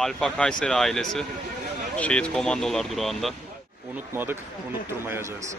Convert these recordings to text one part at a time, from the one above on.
Alfa Kayseri ailesi Şehit Komandolar durağında. Unutmadık, unutturmayacağız.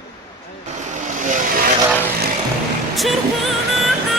Çırpınırdım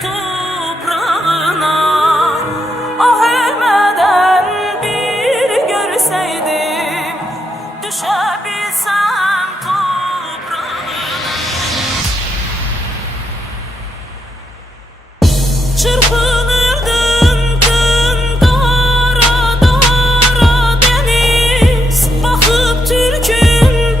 Çırpınırdım gün dara dara deniz. Bakıp Türk'ün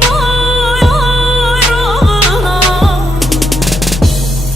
bayrağına.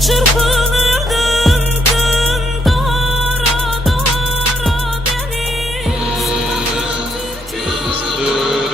Çırpınırdım gün dara dara deniz. Bakıp Türk'ün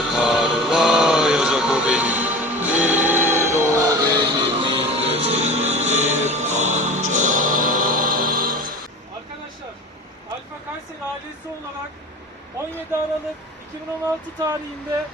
17 Aralık 2016 tarihinde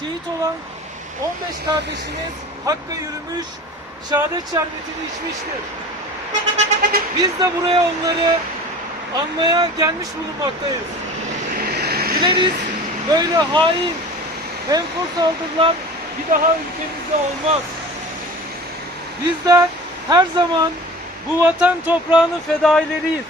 şehit olan 15 kardeşiniz Hakk'a yürümüş, şehadet şerbetini içmiştir. Biz de buraya onları anmaya gelmiş bulunmaktayız. Dileriz böyle hain, menfur saldırılar bir daha ülkemizde olmaz. Bizler her zaman bu vatan toprağının fedaileriyiz.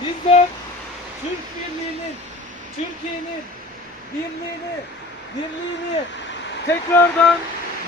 Bizler Türk birliğinin, Türkiye'nin birliğini, birliğini tekrardan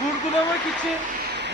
vurgulamak için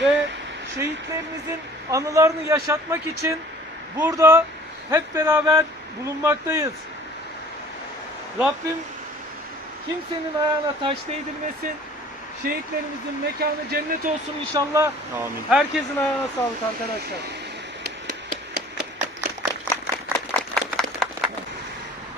ve şehitlerimizin anılarını yaşatmak için burada hep beraber bulunmaktayız. Rabbim kimsenin ayağına taş değdirmesin. Şehitlerimizin mekanı cennet olsun inşallah. Amin. Herkesin ayağına sağlık arkadaşlar.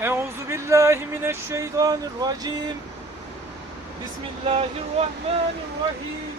Euzu billahi mineşşeytanirracim. Bismillahirrahmanirrahim.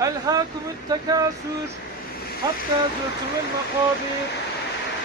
Elhakumut tekasür hatta zurtumul makabir.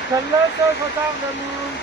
Kalla sawfa ta'lemun.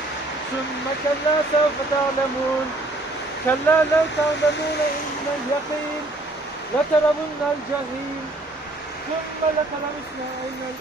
Sümme kalla sawfa ta'lemun. Kalla lev ta'lemune innel yakin. Leteravunna el cahil. Sümme leteravusna innel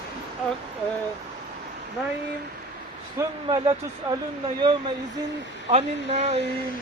Sümme letus'elünne yevme izin anin naim.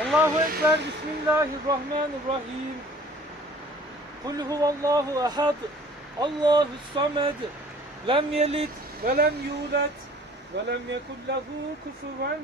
Allahu Ekber, Bismillahirrahmanirrahim. Kul huvallahu ehad, Allahu samed, lem yelit ve lem yulet ve lem yekun lehu kufuven.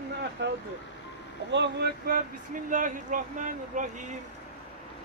Allahu Ekber, Bismillahirrahmanirrahim.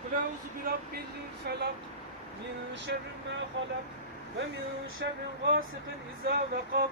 Kul euzu bi rabbil felak, min şerrin ma halak ve min şerrin gasikin iza vekab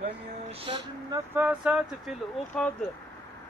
ve min şerrin nefasati fil ukadı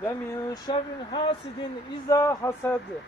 ve min şerrin hasidin iza hasadı.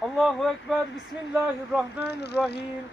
Allahu Ekber, Bismillahirrahmanirrahim.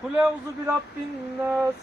Kule uzu bir Rabbin nas,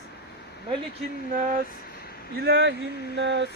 melikin nas, ilahin nas,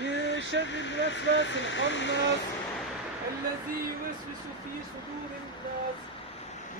min şerrin vesvesil hannas, ellezî yüvesvisu fî sudûrin nas,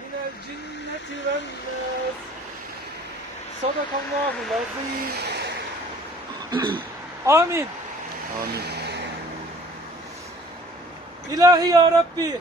minel cinneti ven nas. Sadakallahu lazîm. Amin. Amin. İlahi Ya Rabbi,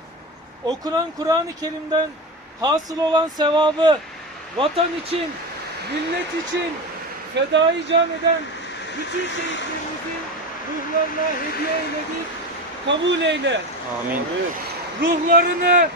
okunan Kur'an-ı Kerim'den hasıl olan sevabı vatan için, millet için fedai can eden bütün şehitlerimizin ruhlarına hediye eyledik, kabul eyle. Amin. Ruhlarını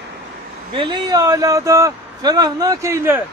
meleği alada ferahnak eyle.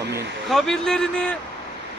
Amin. Kabirlerini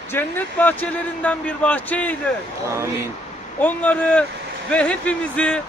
cennet bahçelerinden bir bahçe eyle. Amin. Onları ve hepimizi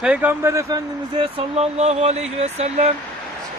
Peygamber Efendimiz'e sallallahu aleyhi ve sellem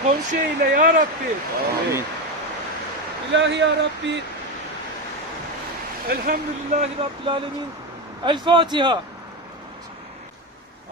komşu eyle ya Rabbi. Amin. İlahi ya Rabbi. Elhamdülillahi Rabbil Alemin. El Fatiha.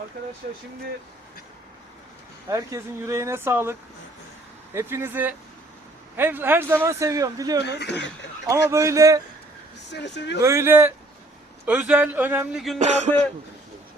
Arkadaşlar şimdi herkesin yüreğine sağlık. Hepinizi her, her zaman seviyorum biliyorsunuz. Ama böyle böyle özel önemli günlerde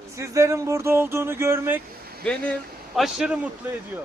sizlerin burada olduğunu görmek beni aşırı mutlu ediyor.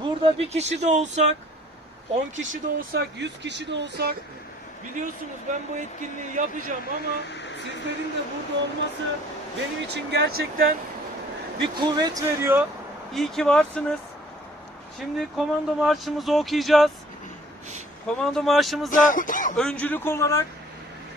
Burada bir kişi de olsak, 10 kişi de olsak, 100 kişi de olsak biliyorsunuz ben bu etkinliği yapacağım ama sizlerin de burada olması benim için gerçekten bir kuvvet veriyor. İyi ki varsınız. Şimdi komando marşımızı okuyacağız. Komando marşımıza öncülük olarak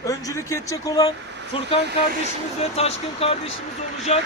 öncülük edecek olan Furkan kardeşimiz ve Taşkın kardeşimiz olacak.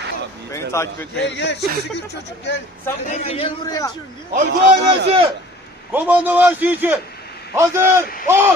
Beni takip etmeyin. Gel şişi gül çocuk gel. Sen Gel, gel buraya. Halkı ailesi komando marşı için hazır ol.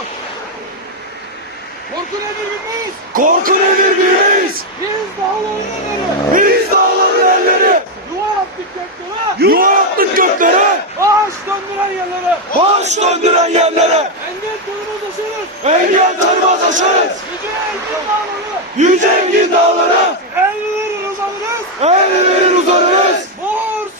Korku nedir bilmeyiz. Korku nedir bilmeyiz. Biz dağların elleri, Biz dağların elleri yuva attık göklere, yuva attık göklere. ağaç döndüren yerlere, Baş döndüren yerlere. engel tanımaz aşarız, Engel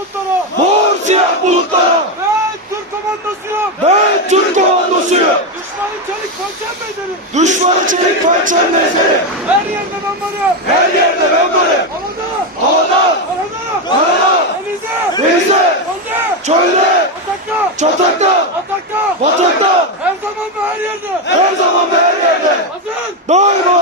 bulutlara, Mor siyah bulutlara. ben Türk komandosuyum, Ben Türk komandosuyum. düşmanı çelik parçam ederim, Düşmanı çelik parçanın eseri. her yerde ben varım, Her yerde ben varım. havada, Havada, karada, Karada, denizde, denizde, yolda, çölde, atakta, çatakta, atakta, batakta. her zaman ve her yerde, Her zaman ve her yerde. hazır, Daima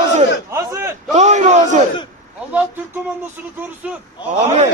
hazır. hazır, Daima hazır. Allah Türk komandosunu korusun. Amin.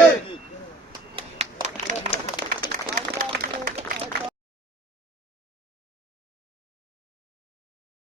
Gracias.